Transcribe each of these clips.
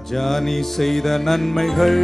ராஜா நீ செய்த நன்மைகள்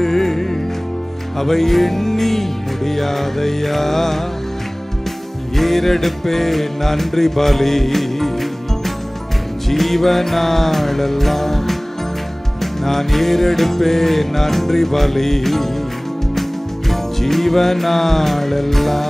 அவை எண்ணி முடியாதையா? ஏறெடுப்பே நன்றி பலி. ஜீவனாளெல்லாம் நான் ஏறெடுப்பே நன்றி பலி. ஜீவனாளெல்லாம்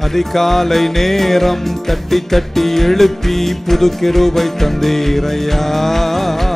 அதிகாலை நேரம் தட்டி தட்டி எழுப்பி புது கிருபை தந்தீரையா?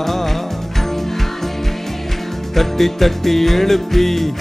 தட்டி தட்டி எழுப்பி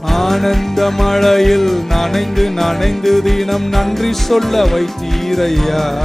ஆனந்த மழையில் நனைந்து நனைந்து தினம் நன்றி சொல்ல வைத்தீரையா?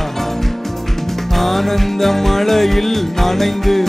ஆனந்த மழையில் நனைந்து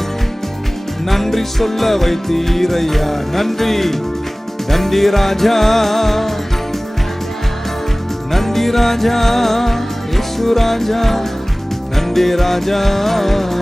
நன்றி சொல்ல வைத்தீரையா? நன்றி. நன்றி ராஜா. நன்றி ராஜா. இயேசு ராஜா. நன்றி ராஜா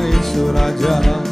இயேசு ராஜா.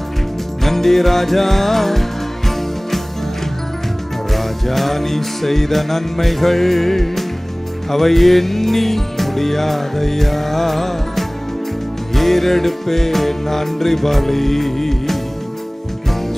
நன்றி ராஜா. ராஜா நீ செய்த நன்மைகள் அவை எண்ணி முடியாதையா? ஏறெடுப்பே நன்றி பலி.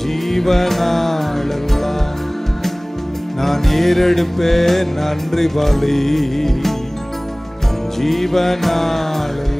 ஜீவனாளெல்லாம் நான் ஏறெடுப்பேன் நன்றி பலி. ஜீவனாளெல்லாம்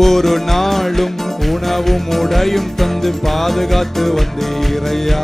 ஒவ்வொரு நாளும் உணவும் உடையும் தந்து பாதுகாத்து வந்தீரையா?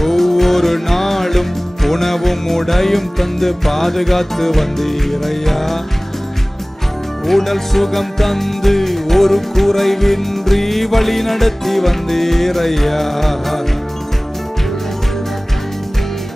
ஒவ்வொரு நாளும் உணவும் உடையும் தந்து பாதுகாத்து வந்தீரையா? உடல் சுகம் தந்து ஒரு குறைவின்றி வழி நடத்தி வந்தீரையா?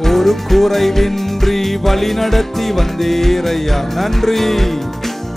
ஒரு குறைவின்றி வழி நடத்தி வந்தீரையா? நன்றி.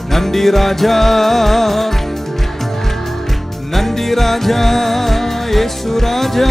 நன்றி ராஜா. நன்றி ராஜா இயேசு ராஜா.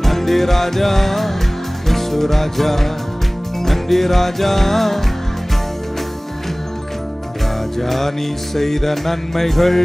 நன்றி ராஜா இயேசு ராஜா. நன்றி ராஜா. ராஜா நீ செய்த நன்மைகள்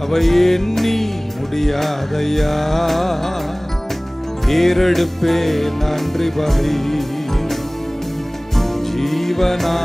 அவை எண்ணி முடியாதையா? ஏறெடுப்பே நன்றி பலி. ஜீவனா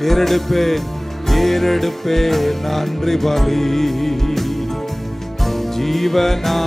ஏறெடுப்பேன் ஏறெடுப்பேன் நன்றி பலி. ஜீவனா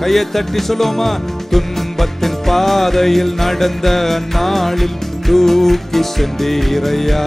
கையை தட்டி சொல்லுவோமா? துன்பத்தின் பாதையில் நடந்த நாளில் தூக்கி சென்றீரையா?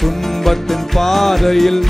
துன்பத்தின் பாதையில்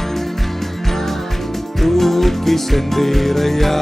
தூக்கி சென்றீரையா?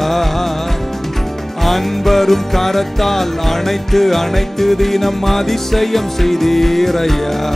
அன்பரும் கரத்தால் அணைத்து அணைத்து தினம் அதிசயம் செய்தீரையா.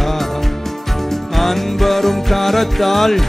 அன்பரும் கரத்தால்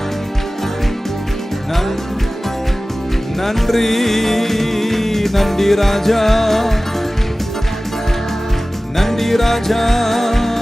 நன்- நன்றி நன்றி ராஜா. நன்றி ராஜா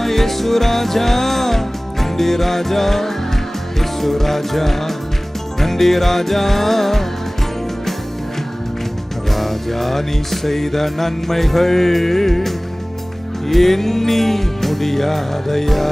இயேசு ராஜா. நன்றி ராஜா இயேசு ராஜா. நன்றி ராஜா. ராஜா நீ செய்த நன்மைகள் எண்ணி முடியாதையா?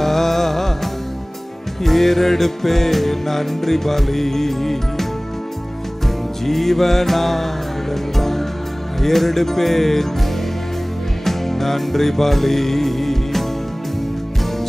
ஏறெடுப்பே நன்றி பலி. ஜீவனாடெல்லாம் ஏறெடுப்பேன் நன்றி பலி.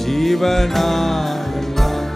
ஜீவனாடெல்லாம்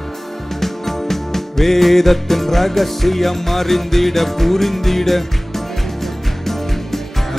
வேதத்தின் ரகசியம் அறிந்திட புரிந்திட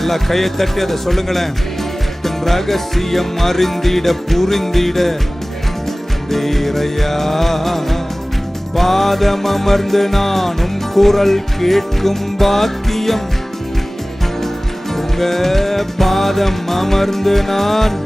நல்லா கையை தட்டி அதை சொல்லுங்களேன். தன் ரகசியம் அறிந்திட புரிந்திட. தேரையா பாதம் அமர்ந்து நானும் குரல் கேட்கும் பாக்கியம். உங்க பாதம் அமர்ந்து நான்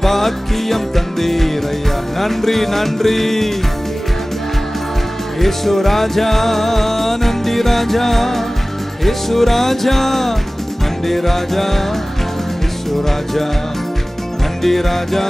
பாக்கியம் தந்தீரையா நன்றி நன்றி. நன்றி ராஜா. இயேசு ராஜா நன்றி ராஜா. இயேசு ராஜா நன்றி ராஜா.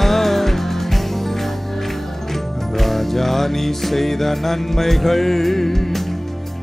ராஜா நீ செய்த நன்மைகள்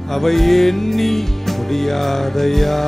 அவை எண்ணி முடியாதையா?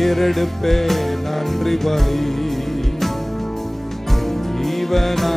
ஏறெடுப்பே நன்றி பலி. ஜீவனா?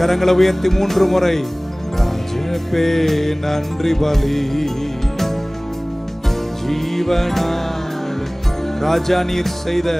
கரங்களை உயர்த்தி மூன்று முறை. ராஜப்பே நன்றி பலி. ஜீவனால். ராஜா நீர் செய்த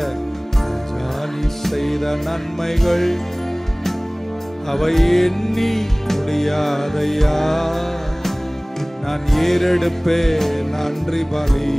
ராஜா நீர் செய்த நன்மைகள் அவை எண்ணி முடியாதையா? நான் ஏறெடுப்பே நன்றி பலி.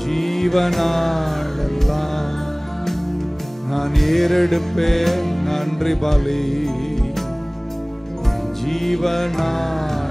ஜீவனாடெல்லாம் நான் ஏறெடுப்பே நன்றி பலி. ஜீவனாடெல்லாம்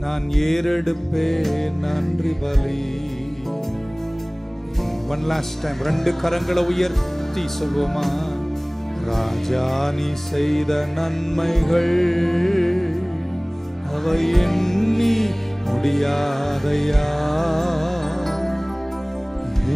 நான் ஏறெடுப்பேன். நன்றி பலி. ஒன் லாஸ்ட் டைம் ரெண்டு கரங்களை உயர்த்தி சொல்வோமா? ராஜா நீ செய்த நன்மைகள் அவை எண்ணி முடியாதையா?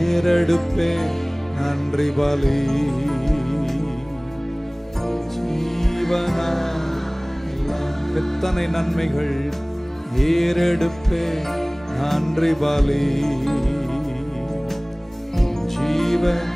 ஏறெடுப்பே நன்றி பலி. ஜீவனா? எத்தனை நன்மைகள்? ஏறெடுப்பே நன்றி பலி. ஜீவன்